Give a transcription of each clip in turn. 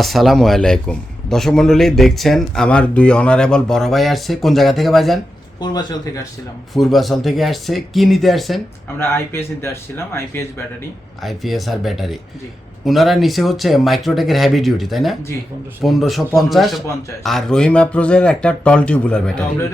আসসালামু আলাইকুম। দর্শক মণ্ডলী দেখছেন আমার দুই অনারেবল বড় ভাই আসছে। কোন জায়গা থেকে ভাইজান পূর্বাচল থেকে আসছিলাম। পূর্বাচল থেকে আসছে। কি নিতে আসছেন? আমরা আইপিএস নিতে আসছিলাম আইপিএস ব্যাটারি আইপিএস আর ব্যাটারি জি। ওনারা নিচে হচ্ছে মাইক্রোটেকের হেভি ডিউটি তাই না? জি। পনেরোশো পঞ্চাশ। 1550 আর রহিম আপ্রোজের একটা টল টিউবুলার ব্যাটারি আমরা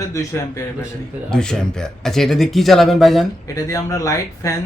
দুইশো এম্পিয়ার আচ্ছা এটা দিয়ে কি চালাবেন ভাইজান এটা দিয়ে আমরা লাইট ফ্যান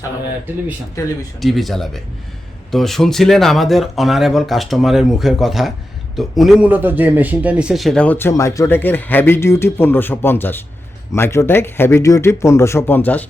চালাবো টেলিভিশন। টেলিভিশন টিভি চালাবে। তো শুনছিলেন আমাদের অনারেবল কাস্টমারের মুখের কথা। তো উনি মূলত যে মেশিনটা নিছে সেটা হচ্ছে মাইক্রোটেকের হেভি ডিউটি পনেরোশো পঞ্চাশ। মাইক্রোটেক হেভি ডিউটি পনেরোশো পঞ্চাশ।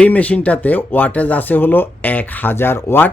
এই মেশিনটাতে ওয়াটেজ আছে হলো এক হাজার ওয়াট।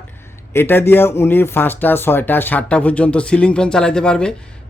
এটা দিয়ে উনি পাঁচটা, ছয়টা, সাতটা পর্যন্ত সিলিং ফ্যান চালাতে পারবে।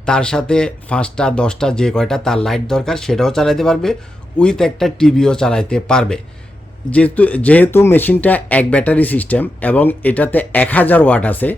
তার সাথে পাঁচটা, দশটা, যে কয়টা তার লাইট দরকার সেটাও চালাইতে পারবে। উইথ একটা টিভিও চালাইতে পারবে। যেহেতু যেহেতু মেশিনটা এক ব্যাটারি সিস্টেম এবং এটাতে এক হাজার ওয়াট আছে,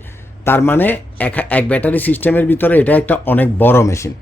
তার মানে এক এক ব্যাটারি সিস্টেমের ভিতরে এটা একটা অনেক বড় মেশিন।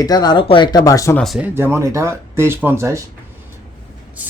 এটার আরও কয়েকটা ভার্সন আছে, যেমন এটা তেইশ পঞ্চাশ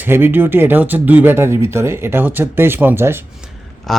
হেভি ডিউটি এটা হচ্ছে দুই ব্যাটারির ভিতরে, এটা হচ্ছে তেইশ পঞ্চাশ,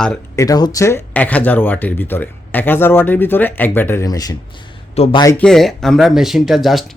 আর এটা হচ্ছে এক হাজার ওয়াটের ভিতরে। এক হাজার ওয়াটের ভিতরে এক ব্যাটারির মেশিন। তো বাইকে আমরা মেশিনটা জাস্ট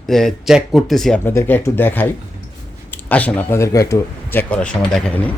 চেক করতেছি, আপনাদেরকে একটু দেখাই। আসেন আপনাদেরকে একটু চেক করার সময় দেখাই নি।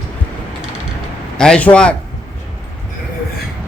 এই সোহাগ,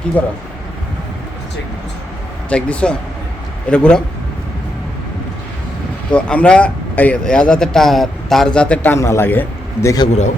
কি করো? চেক দিছ? এটা ঘুরাও তো আমরা যাতে তার যাতে টান না লাগে, দেখে ঘুরাও।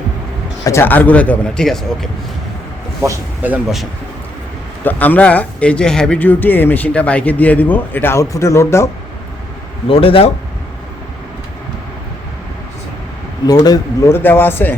আচ্ছা আর ঘুরাইতে হবে না, ঠিক আছে ওকে বসেন বেজান বসেন। তো আমরা এই যে হেভি ডিউটি এই মেশিনটা বাইকে দিয়ে দিব, এটা আউটপুটে লোড দাও। লোডে দাও। লোডে লোডে দেওয়া আছে?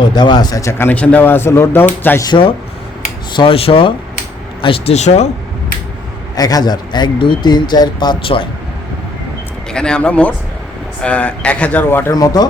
ও দেওয়া আছে। আচ্ছা কানেকশন দেওয়া আছে। লোড দাও চারশো ছয়শো আটশোশো এক হাজার। এক দুই তিন চার পাঁচ ছয়। এখানে আমরা মোট এক হাজার ওয়াটের মতো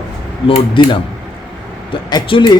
লোড দিলাম। তো অ্যাকচুয়ালি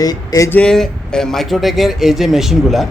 এই এই যে মাইক্রোটেকের এই যে মেশিনগুলা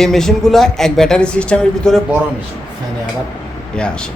এই মেশিনগুলা এক ব্যাটারি সিস্টেমের ভিতরে বড় মেশিন এখানে আবার ইয়ে আসে।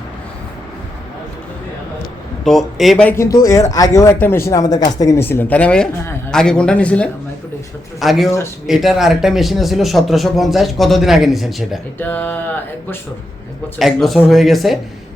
তো এই ভাই কিন্তু এর আগেও একটা মেশিন আমাদের কাছ থেকে নিয়েছিলেন তাই না ভাইয়া? আগে কোনটা নিয়েছিলেন আগেও এটার আরেকটা মেশিন ছিল সতেরোশো পঞ্চাশ কতদিন আগে নিয়েছেন সেটা? এটা এক বছর এক বছর হয়ে গেছে।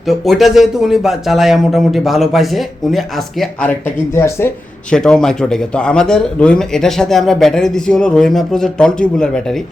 তো ওইটা যেহেতু উনি চালায়া মোটামুটি ভালো পাইছে উনি আজকে আরেকটা কিনতে আসছে সেটাও মাইক্রোটেকে তো আমাদের রহিম এটার সাথে আমরা ব্যাটারি দিছি হলো রহিম অ্যাপ্রোজের টল টিউবুলার ব্যাটারি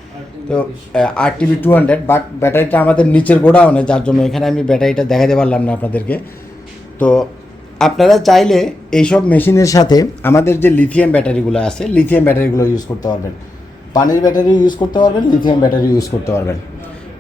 তো আর টিভি টু হান্ড্রেড বাট ব্যাটারিটা আমাদের নিচের গোডাউনে যার জন্য এখানে আমি ব্যাটারিটা দেখাতে পারলাম না আপনাদেরকে। তো আপনারা চাইলে এইসব মেশিনের সাথে আমাদের যে লিথিয়াম ব্যাটারিগুলো আছে লিথিয়াম ব্যাটারিগুলো ইউজ করতে পারবেন। পানির ব্যাটারি ইউজ করতে পারবেন লিথিয়াম ব্যাটারি ইউজ করতে পারবেন।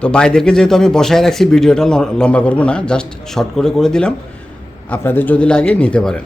তো ভাইদেরকে যেহেতু আমি বসায় রাখছি, ভিডিওটা লম্বা করব না জাস্ট শর্ট করে করে দিলাম। আপনাদের যদি লাগে নিতে পারেন।